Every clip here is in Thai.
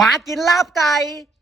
มากินลาบไก่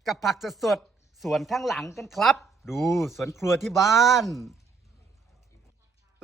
กับผักสดๆสวนข้างหลังกันครับ ดูสวนครัวที่บ้าน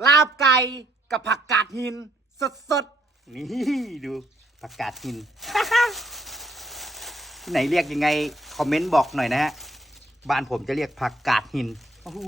ลาบไก่กับผักกาดหิน สดๆนี่ดูผักกาดหิน ที่ไหนเรียกยังไง คอมเมนต์บอกหน่อยนะฮะ บ้านผมจะเรียกผักกาดหินโอ้โห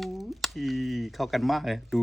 เข้ากันมากเลย ดู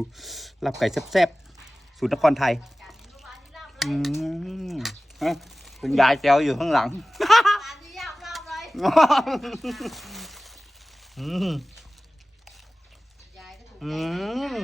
ลาบไก่แซ่บๆสูตรนครไทยอืมฮะคุณยายแซวอยู่ข้างหลัง อันนี้ยากมากเลย อืมยายก็ถูกอืม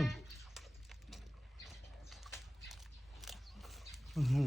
อื้อหื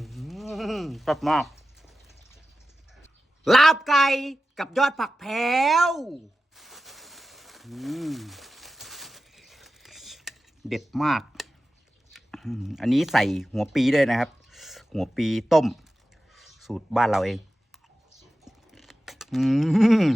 อแซ่บมากลาบไก่กับยอดผักแพรวอืมเด็ดมาก อันนี้ใส่หัวปีด้วยนะครับ หัวปีต้ม สูตรบ้านเราเอง อืม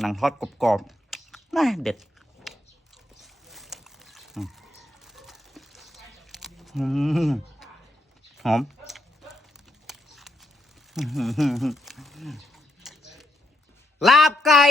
หนังทอดกรอบๆน่าเด็ด อืมหอมลาบไก่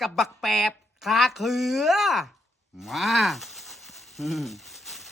กับบักแปบขาเขือ มา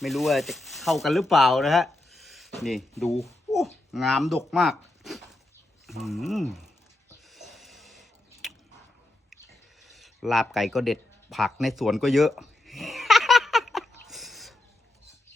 ไม่รู้ว่าจะเข้ากันหรือเปล่านะฮะ นี่ดู งามดกมาก อืม ลาบไก่ก็เด็ดผักในสวนก็เยอะ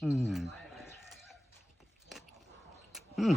อืม อืม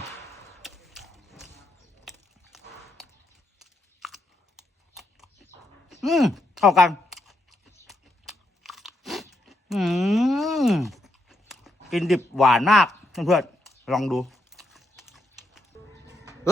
อืมเข้ากัน อืม กินดิบหวานมาก เพื่อนๆ ลองดู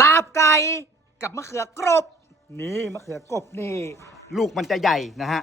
ลาบไก่ กับมะเขือกรบ นี่ มะเขือกรบนี่ ลูกมันจะใหญ่นะฮะ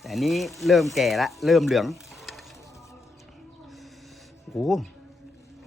แต่นี้เริ่มแก่แล้วเริ่มเหลืองโอ้โห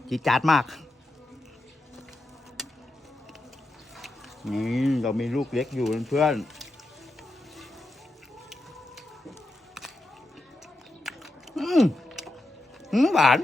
จีจาดมาก นี่เรามีลูกเล็กอยู่เพื่อนอืมอืมหวาน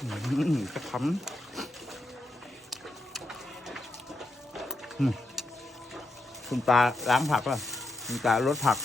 อืมกระทำอืม คุณตาล้างผักป่ะคุณตาลดผัก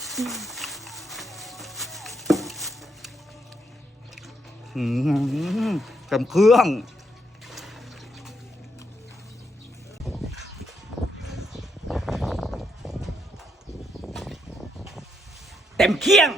อืมเต็มเครื่องเต็มเคียง